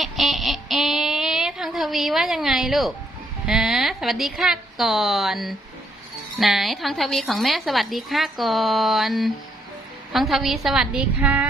อ๊ะเอ๊ะเอ๊ะเอ๊ะทางทวีว่ายังไงลูกฮะสวัสดีค่ะก่อน ไหนทางทวีของแม่สวัสดีค่ะก่อนทางทวีสวัสดีค่ะ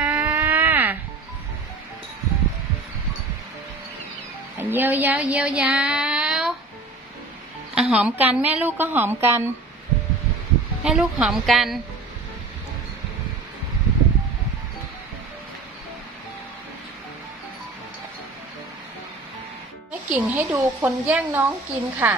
เยียวยาวเยียวยาวอะหอมกันแม่ลูกก็หอมกัน แม่ลูกหอมกัน แม่กิ่งให้ดูคนแย่งน้องกินค่ะ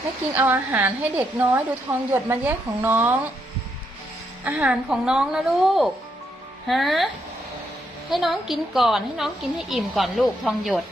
แม่กิ่งเอาอาหารให้เด็กน้อยดูทองหยดมาแย่งของน้อง อาหารของน้องนะลูกฮะให้น้องกินก่อนให้น้องกินให้อิ่มก่อนลูกทองหยด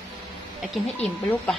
แต่กินให้อิ่มไปลูกปะ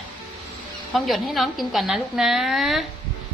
ทองหยดให้น้องกินก่อนนะลูกนะ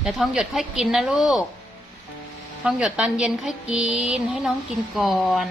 เดี๋ยวทองหยดค่อยกินนะลูกทองหยดตอนเย็นค่อยกิน ให้น้องกินก่อน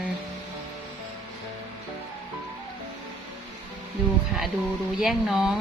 ดูค่ะดูดูแย่งน้อง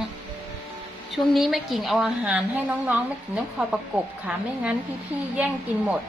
ช่วงนี้แม่กิ่งเอาอาหารให้น้องๆแม่กิ่งต้องคอยประกบค่ะ ไม่งั้นพี่ๆแย่งกินหมด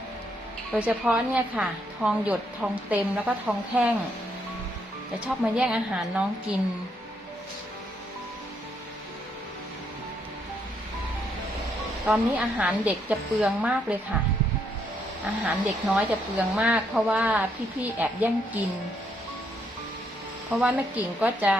โดยเฉพาะเนี่ยค่ะ ทองหยดทองเต็มแล้วก็ทองแท่ง จะชอบมาแย่งอาหารน้องกินตอนนี้อาหารเด็กจะเปลืองมากเลยค่ะ อาหารเด็กน้อยจะเปลืองมาก เพราะว่าพี่ๆแอบแย่งกิน เพราะว่าแม่กิ่งก็จะ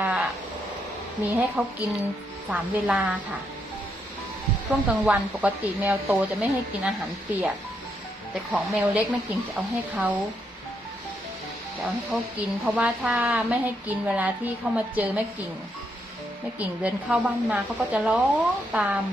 มีให้เขากินสามเวลาค่ะ ช่วงกลางวันปกติแมวโตจะไม่ให้กินอาหารเปียก แต่ของแมวเล็กแม่กิ่งจะเอาให้เขาจะเอาให้เขากิน เพราะว่าถ้าไม่ให้กินเวลาที่เขามาเจอแม่กิ่งแม่กิ่งเดินเข้าบ้านมาเขาก็จะร้องตาม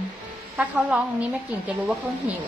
ถ้าเขาร้องอย่างนี้แม่กิ่งจะรู้ว่าเขาหิว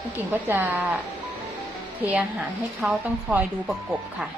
แม่กิ่งก็จะเทอาหารให้เขาต้องคอยดูประกบค่ะ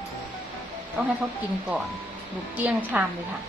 ต้องให้เขากินก่อนดูเกี้ยงชามเลยค่ะ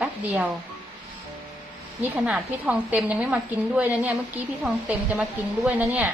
แป๊บเดียว นี่ขนาดพี่ทองเต็มยังไม่มากินด้วยนะเนี่ย เมื่อกี้พี่ทองเต็มจะมากินด้วยนะเนี่ย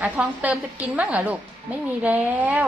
อะทองเติมจะกินบ้างเหรอลูก ไม่มีแล้ว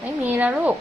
ไม่มีแล้วลูก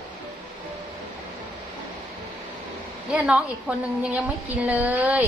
เนี่ยน้องอีกคนนึงยังยังไม่กินเลย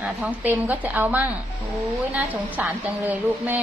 อ่าทองเต็มก็จะเอามั่งโอ้ยน่าสงสารจังเลยลูกแม่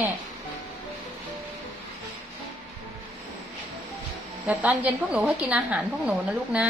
เดี๋ยวตอนเย็นพวกหนูให้กินอาหารพวกหนูนะลูกนะ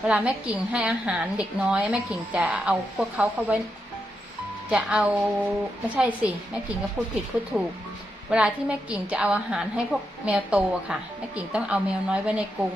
เวลาแม่กิ่งให้อาหารเด็กน้อย แม่กิ่งจะเอาพวกเขาเข้าไว้ จะเอาไม่ใช่สิแม่กิ่งก็พูดผิดพูดถูก เวลาที่แม่กิ่งจะเอาอาหารให้พวกแมวโตอะค่ะ แม่กิ่งต้องเอาแมวน้อยไว้ในกรง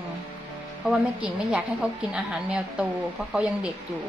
เพราะว่าแม่กิ่งไม่อยากให้เขากินอาหารแมวโต เพราะเขายังเด็กอยู่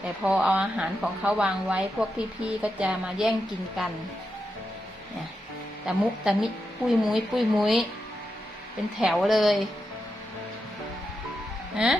แต่พอเอาอาหารของเขาวางไว้พวกพี่ๆก็จะมาแย่งกินกันเนี่ยแต่มุกแต่มิปุยมุยปุยมุย เป็นแถวเลยนะ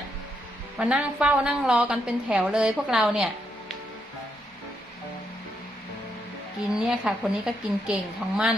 มานั่งเฝ้านั่งรอกันเป็นแถวเลยพวกเราเนี่ย กินเนี่ยค่ะ คนนี้ก็กินเก่งทองมั่น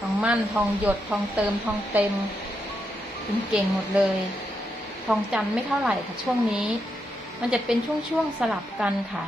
ทองมั่นทองหยดทองเติมทองเต็ม กินเก่งหมดเลย ทองจันไม่เท่าไหร่ค่ะช่วงนี้ มันจะเป็นช่วงๆสลับกันค่ะ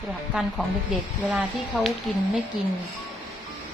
สลับกันของเด็กๆ เวลาที่เขากินไม่กิน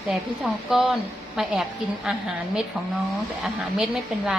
แต่พี่ทองก้อนมาแอบกินอาหารเม็ดของน้อง แต่อาหารเม็ดไม่เป็นไร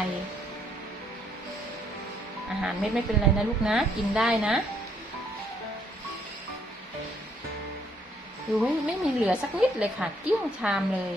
อาหารเม็ดไม่เป็นไรนะลูกนะ กินได้นะดูไม่ไม่มีเหลือสักนิดเลยค่ะ เกี้ยงชามเลย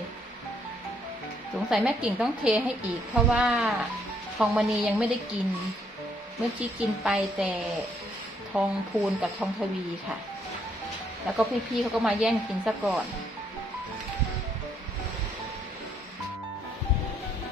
สงสัยแม่กิ่งต้องเทให้อีก เพราะว่าทองมณียังไม่ได้กิน เมื่อกี้กินไปแต่ทองพูนกับทองทวีค่ะ แล้วก็พี่ๆเขาก็มาแย่งกินซะก่อน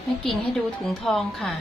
แม่กิ่งให้ดูถุงทองค่ะ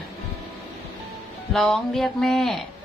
ร้องเรียกแม่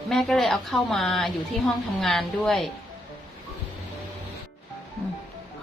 แม่ก็เลยเอาเข้ามาอยู่ที่ห้องทำงานด้วย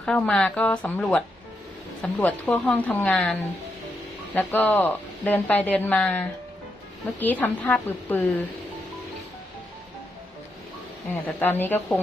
เข้ามาก็สำรวจสำรวจทั่วห้องทำงาน แล้วก็เดินไปเดินมา เมื่อกี้ทำท่าปือๆแต่ตอนนี้ก็คง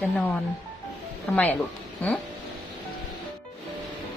จะนอนทำไมอะลูกหึ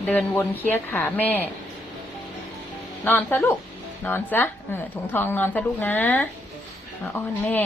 เดินวนเคี้ยขาแม่ นอนซะลูก นอนซะเออถุงทองนอนซะลูกนะมาอ้อนแม่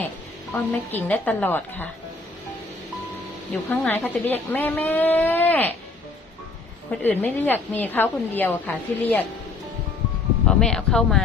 อ้อนแม่กิ่งได้ตลอดค่ะ อยู่ข้างในเขาจะเรียกแม่แม่คนอื่นไม่เรียกมีเขาคนเดียวค่ะ ที่เรียกพอแม่เอาเข้ามา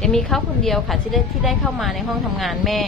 จะมีเขาคนเดียวค่ะ ที่ได้ที่ได้เข้ามาในห้องทำงานแม่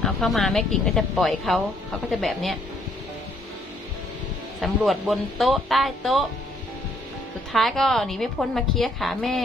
เอาเข้ามาแม่กิ่งก็จะปล่อยเขาเขาก็จะแบบเนี้ย สำรวจบนโต๊ะใต้โต๊ะ สุดท้ายก็หนีไม่พ้นมาเคลียร์ขาแม่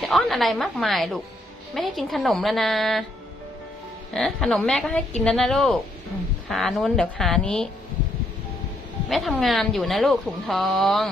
จะอ้อนอะไรมากมายลูก ไม่ให้กินขนมแล้วนะฮะขนมแม่ก็ให้กินแล้วนะลูก ขานู้นเดี๋ยวขานี้ แม่ทำงานอยู่นะลูกถุงทอง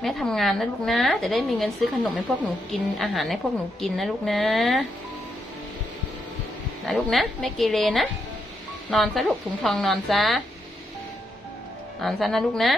แม่ทำงานนะลูกนะ จะได้มีเงินซื้อขนมให้พวกหนูกินอาหารให้พวกหนูกินนะลูกนะนะลูกนะ ไม่เกเรนะ นอนซะลูกถุงทองนอนซะ นอนซะนะลูกนะ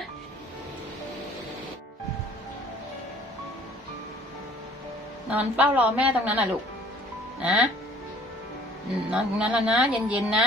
นอนเฝ้ารอแม่ตรงนั้นน่ะลูก นะ อืมนอนตรงนั้นแล้วนะ เย็นๆนะ